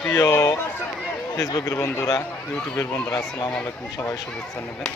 প্রিয় ফেসবুকের বন্ধুরা, ইউটিউবের বন্ধুরা, আসসালামু আলাইকুম, সবাই শুভেচ্ছা নেবেন।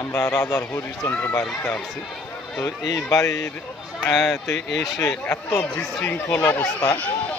আমরা রাজার হরিশ্চন্দ্র বাড়িতে আসছি তো এই বাড়ির এসে এত বিশৃঙ্খল অবস্থা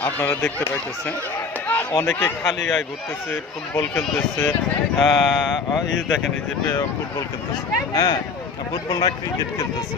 আপনারা দেখতে পাইতেছেন। অনেকে খালি গায়ে ঘুরতেছে, ফুটবল খেলতেছে এই দেখেন, এই যে ফুটবল খেলতেছে। হ্যাঁ ফুটবল না ক্রিকেট খেলতেছে।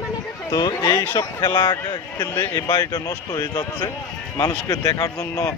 তো এই সব খেলা খেললে এই বাড়িটা নষ্ট হয়ে যাচ্ছে। মানুষকে দেখার জন্য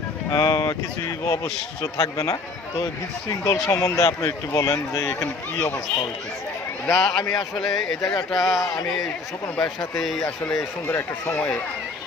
কিছুই অবশিষ্ট থাকবে না। তো বিশৃঙ্খল সম্বন্ধে আপনি একটু বলেন যে এখানে কি অবস্থা হইতেছে? না, আমি আসলে এই জায়গাটা, আমি শকুন ভাইয়ের সাথে আসলে সুন্দর একটা সময়ে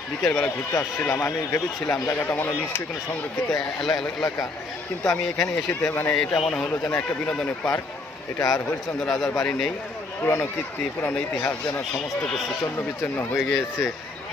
বিকেলবেলা ঘুরতে আসছিলাম। আমি ভেবেছিলাম জায়গাটা মনে হয় নিশ্চয়ই কোনো সংরক্ষিত এলা- এলা- এলাকা। কিন্তু আমি এখানে এসে দে- মানে এটা মনে হলো যেন একটা বিনোদনের পার্ক। এটা আর হরিচন্দ্র রাজার বাড়ি নেই। পুরানো কীর্তি, পুরানো ইতিহাস যেন সমস্ত কিছু চন্ন বিচ্ছন্ন হয়ে গিয়েছে,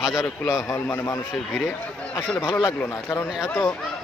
হাজারো কোলাহল মানে মানুষের ভিড়ে। আসলে ভালো লাগল না, কারণ এত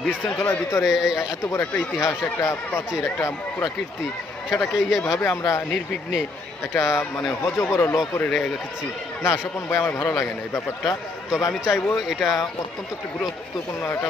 বিশৃঙ্খলার ভিতরে এত বড় একটা ইতিহাস, একটা প্রাচীর, একটা পুরা কীর্তি, সেটাকে এইভাবে আমরা নির্বিঘ্নে একটা মানে হজবড় ল করে রেখেছি। না, স্বপন ভাই, আমার ভালো লাগে না এই ব্যাপারটা। তবে আমি চাইব এটা অত্যন্ত একটা গুরুত্বপূর্ণ একটা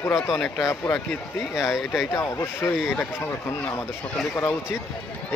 পুরাতন একটা পুরা কীর্তি এটা এটা অবশ্যই এটাকে সংরক্ষণ আমাদের সকলে করা উচিত।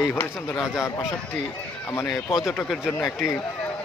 এই হরিচন্দ্র রাজার প্রাসাদটি মানে পর্যটকের জন্য একটি,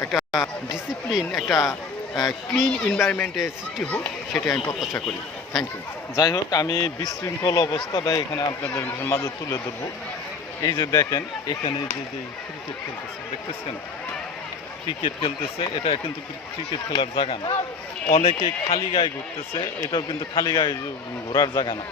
একটা ডিসিপ্লিন একটা ক্লিন এনভায়রনমেন্টের সৃষ্টি হোক, সেটাই আমি প্রত্যাশা করি। থ্যাংক ইউ যাই হোক, আমি বিশৃঙ্খল অবস্থাটা এখানে আপনাদের মাঝে তুলে ধরবো। এই যে দেখেন, এখানে যে যে ক্রিকেট খেলতেছে, দেখতেছেন? ক্রিকেট খেলতেছে, এটা কিন্তু ক্রিকেট খেলার জায়গা না। অনেকে খালি গায়ে ঘুরতেছে, এটাও কিন্তু খালি গায়ে ঘোরার জায়গা না।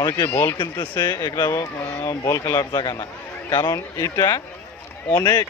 অনেকে বল খেলতেছে এগুলো বল খেলার জায়গা না। কারণ এটা অনেক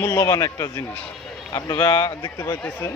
মূল্যবান একটা জিনিস। আপনারা দেখতে পাইতেছেন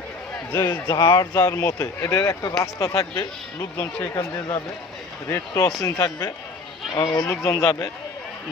যে যার যার মতে এটার একটা রাস্তা থাকবে, লোকজন সেখান দিয়ে যাবে, রেড ক্রসিং থাকবে লোকজন যাবে।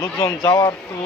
লোকজন যাওয়ার তো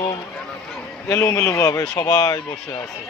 এলোমেলোভাবে সবাই বসে আছে।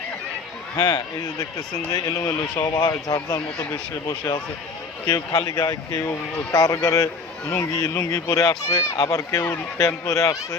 হ্যাঁ এই যে দেখতেছেন যে এলোমেলো সবাই যার যার মতো বেশি বসে আছে। কেউ খালি গায়ে, কেউ কার লুঙ্গি লুঙ্গি পরে আসছে, আবার কেউ প্যান্ট পরে আসছে।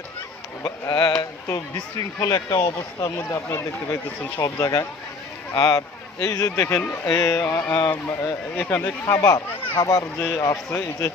তো বিশৃঙ্খল একটা অবস্থার মধ্যে আপনারা দেখতে পাইতেছেন সব জায়গায়। আর এই যে দেখেন এখানে খাবার খাবার যে আসছে এই যে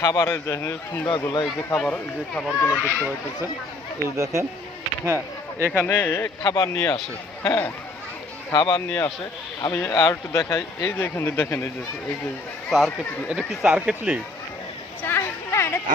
খাবারের যে ঠুঙ্গাগুলো এই যে খাবার যে খাবারগুলো দেখতে পাইতেছেন এই দেখেন হ্যাঁ এখানে খাবার নিয়ে আসে হ্যাঁ খাবার নিয়ে আসে। আমি আর একটু দেখাই এই যে এখানে দেখেন এই যে এই যে চার কেটলি এটা কি চার কেটলি?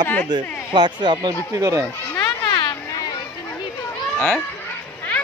আপনাদের। ফ্লাক্সে আপনার বিক্রি করেন না, না, আমরা একজন নিবো। হ্যাঁ?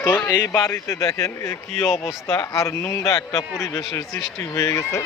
তো এই বাড়িতে দেখেন কি অবস্থা, আর নোংরা একটা পরিবেশের সৃষ্টি হয়ে গেছে।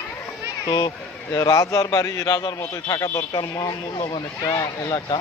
তো রাজার বাড়ি, রাজার মতোই থাকা দরকার, মহামূল্যবান একটা এলাকা।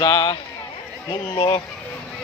যা মূল্য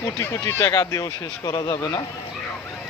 কোটি কোটি টাকা দিয়েও শেষ করা যাবে না।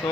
তো,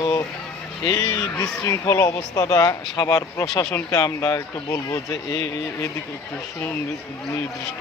এই বিশৃঙ্খল অবস্থাটা সাভার প্রশাসনকে আমরা একটু বলব যে এই এদিকে একটু সুনির্দিষ্ট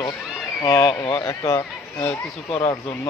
একটা কিছু করার জন্য।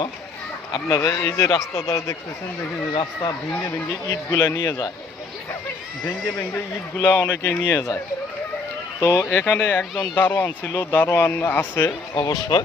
আপনারা এই যে রাস্তা দ্বারা দেখতেছেন দেখি রাস্তা ভেঙে ভেঙে ইটগুলা নিয়ে যায়। ভেঙে ভেঙে ইটগুলা অনেকে নিয়ে যায়। তো এখানে একজন দারোয়ান ছিল, দারোয়ান আছে অবশ্যই।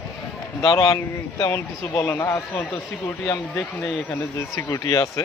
দারোয়ান তেমন কিছু বলে না, আজ পর্যন্ত সিকিউরিটি আমি দেখি নাই এখানে যে সিকিউরিটি আছে।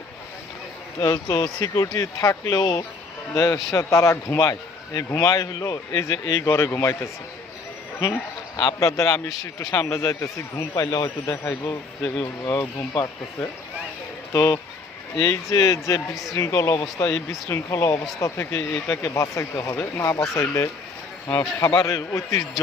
তো- সিকিউরিটি থাকলেও তারা ঘুমায়। এই ঘুমায় হলো, এই যে এই ঘরে ঘুমাইতেছে। হুম? আপনাদের আমি একটু সামনে যাইতেছি ঘুম পাইলে হয়তো দেখাইবো যে ঘুম পাড়তেছে। তো এই যে যে বিশৃঙ্খল অবস্থা এই বিশৃঙ্খল অবস্থা থেকে এটাকে বাঁচাইতে হবে। না বাঁচাইলে সাবারের ঐতিহ্য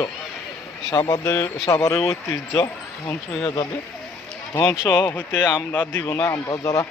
সাবাদের সাবারের ঐতিহ্য ধ্বংস হয়ে যাবে। ধ্বংস হইতে আমরা দিব না আমরা যারা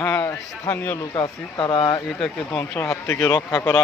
হ্যাঁ, স্থানীয় লোক আছি তারা এটাকে ধ্বংসর হাত থেকে রক্ষা করা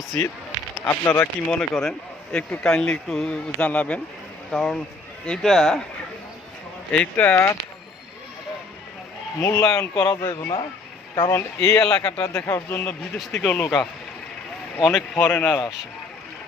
উচিত। আপনারা কি মনে করেন? একটু কাইন্ডলি একটু জানাবেন। কারণ এইটা এইটা মূল্যায়ন করা যাবে না। কারণ এই এলাকাটা দেখার জন্য বিদেশ থেকেও লোক আসে অনেক ফরেনার আসে।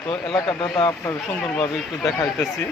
তো এলাকাটা আপনার সুন্দরভাবে একটু দেখাইতেছি।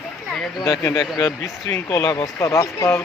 দেখেন একটা বিশৃঙ্খল অবস্থা। রাস্তার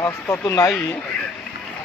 রাস্তা তো নাই,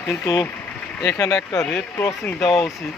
কিন্তু এখানে একটা রেড ক্রসিং দেওয়া উচিত,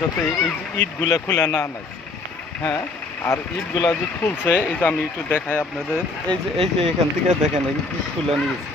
যাতে এই ইটগুলা খুলে না নাই হ্যাঁ আর ইটগুলা যে খুলছে, এই যে আমি একটু দেখাই আপনাদের। এই যে এই যে এখান থেকে দেখেন ইট খুলে নিয়েছে।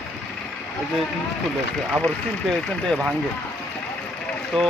এই যে ইট খুলেছে, আবার চিনতে চিনতে ভাঙে। তো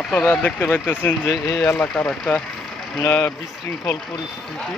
আপনারা দেখতে পাইতেছেন যে এই এলাকার একটা বিশৃঙ্খল পরিস্থিতি।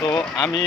তো আমি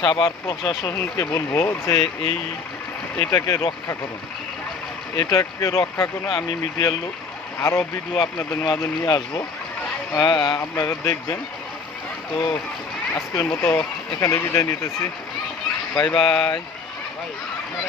সাবার প্রশাসনকে বলব যে এই এটাকে রক্ষা করুন। এটাকে রক্ষা করুন, আমি মিডিয়ার লোক, আরও ভিডিও আপনাদের মাঝে নিয়ে আসব। হ্যাঁ, আপনারা দেখবেন। তো আজকের মতো এখানে বিদায় নিতেছি। বাই। বাই।